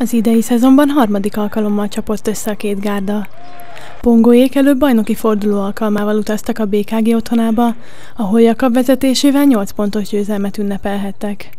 Az idei szezonban harmadik alkalommal csapott össze a két gárda. Pongóék előbb bajnoki forduló alkalmával utaztak a BKG otthonába, ahol Jakab vezetésével 8 pontos győzelmet ünnepelhettek.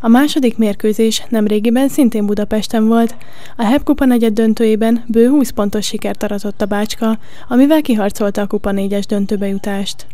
A második mérkőzés nemrégiben szintén Budapesten volt, a HEP kupa negyed döntőjében bő 20 pontos sikert aratott a Bácska, amivel kiharcolta a kupa négyes döntőbe jutást.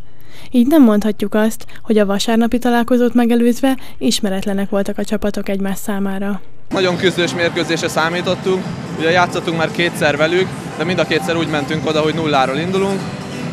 Így nem mondhatjuk azt, hogy a vasárnapi találkozót megelőzve ismeretlenek voltak a csapatok egymás számára. Nagyon küzdős mérkőzésre számítottunk, ugye játszottunk már kétszer velük, de mind a kétszer úgy mentünk oda, hogy nulláról indulunk,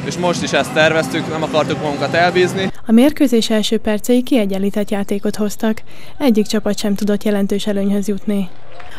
és most is ezt terveztük, nem akartuk magunkat elbízni. A mérkőzés első percei kiegyenlített játékot hoztak, egyik csapat sem tudott jelentős előnyhöz jutni.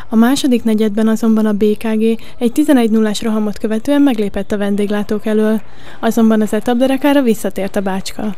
A második negyedben azonban a BKG egy 11 0 rohamot követően meglépett a vendéglátók elől, azonban az etabderekára visszatért a bácska.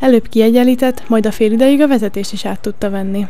Előbb kiegyenlített, majd a fél ideig a vezetést is át tudta venni.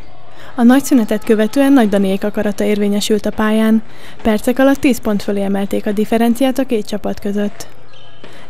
A nagy szünetet követően Nagy Daniék akarata érvényesült a pályán, percek alatt 10 pont fölé emelték a differenciát a két csapat között.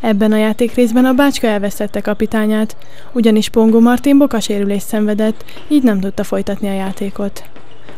Ebben a játékrészben a Bácska elvesztette kapitányát, ugyanis Pongo Martin bokasérülés szenvedett, így nem tudta folytatni a játékot.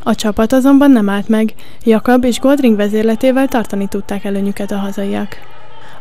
A csapat azonban nem állt meg, Jakab és Goldring vezérletével tartani tudták előnyüket a hazaiak.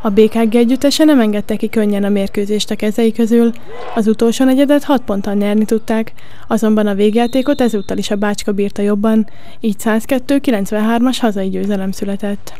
A BKG együttese nem engedte ki könnyen a mérkőzést a kezei közül, az utolsó negyedet 6 ponttal nyerni tudták, azonban a végjátékot ezúttal is a Bácska bírta jobban, így 102-93-as hazai győzelem született.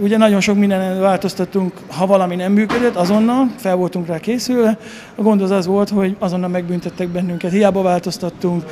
Ugye nagyon sok mindenen változtattunk, ha valami nem működött, azonnal fel voltunk rá készülve. A gond az az volt, hogy azonnal megbüntettek bennünket, hiába változtattunk,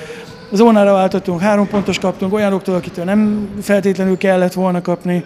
zónára váltottunk, három pontos kaptunk olyanoktól, akitől nem feltétlenül kellett volna kapni.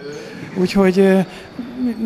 Úgyhogy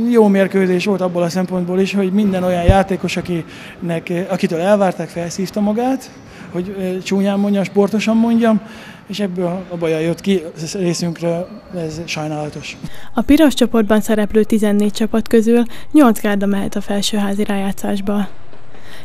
jó mérkőzés volt abból a szempontból is, hogy minden olyan játékos, akinek, akitől elvárták, felszívta magát, hogy csúnyán mondjam, sportosan mondjam, és ebből a baj jött ki részünkre, ez sajnálatos. A piros csoportban szereplő 14 csapat közül 8 gárda mehet a felsőházi rájátszásba.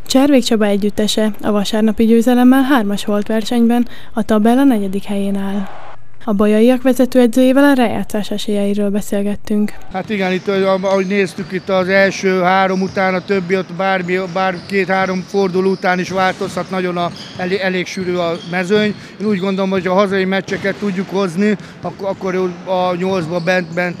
Cservék Csaba együttese a vasárnapi győzelemmel hármas volt versenyben a tabella negyedik helyén áll. A bajaiak vezetőedzőjével a rájátszás esélyeiről beszélgettünk. Hát igen, itt ahogy néztük itt az első három után, a többi ott bármi, bár két-három forduló után is változhat nagyon a, elég, elég sűrű a mezőny. Én úgy gondolom, hogy ha hazai meccseket tudjuk hozni, akkor, akkor a nyolcba bent, bent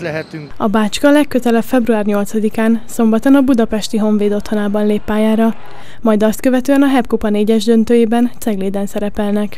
lehetünk. A Bácska legközelebb február 8-án szombaton a budapesti Honvéd otthonában lép pályára, majd azt követően a Hepkupa 4-es döntőjében Cegléden szerepelnek.